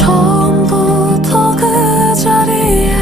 처음부터 그 자리에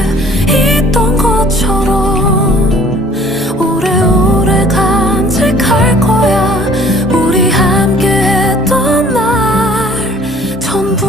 있던 것처럼 오래오래 간직할 거야. 우리 함께 했던 날 전부.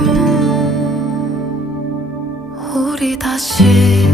음, 우리 다시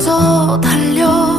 먼저 달려.